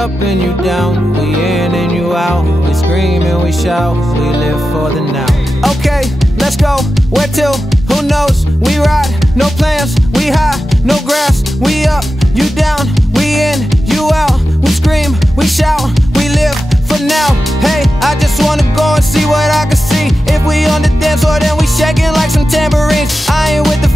up and you down, we in and you out. We scream and we shout, we live for the now. Okay, let's go. Where to? Who knows? We ride, no plans. We high, no grass. We up, you down. We in, you out. We scream, we shout, we live for now. Hey, I just wanna go and see what I can see. If we on the dance floor, then we shaking like some tambourines. I ain't with the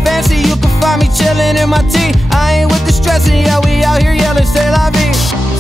fancy, you can find me chilling in my tea. I ain't with the stressing, yeah, we out here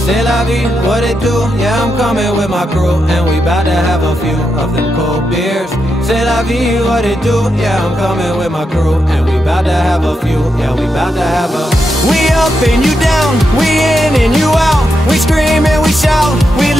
Say la vie, what it do? Yeah, I'm coming with my crew, and we bout to have a few of them cold beers. Say la vie, what it do? Yeah, I'm coming with my crew, and we bout to have a few. Yeah, we bout to have a. We up and you down, we in and you out. We scream and we shout, we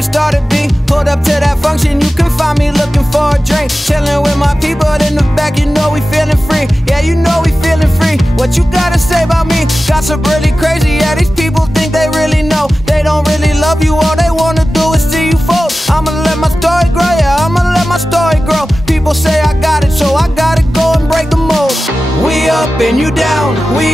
get started, B. Pulled up to that function, you can find me looking for a drink. Chilling with my people in the back, you know we feeling free. Yeah, you know we feeling free. What you gotta say about me? Gossip really crazy, yeah, these people think they really know. They don't really love you, all they wanna do is see you fold. I'ma let my story grow, yeah, I'ma let my story grow. People say I got it, so I gotta go and break the mold. We up and you down, we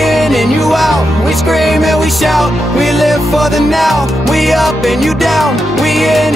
in and you out. We scream and we shout, we live for the now. We up and you down,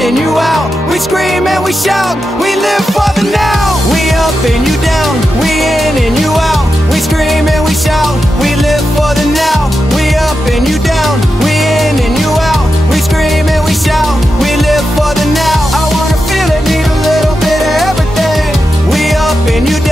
and you out. We scream and we shout, we live for the now. We up and you down, we in and you out. We scream and we shout, we live for the now. We up and you down, we in and you out. We scream and we shout, we live for the now. I wanna feel it, need a little bit of everything. We up and you down,